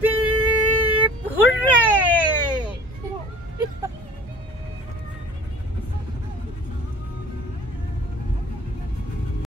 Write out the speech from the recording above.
happy.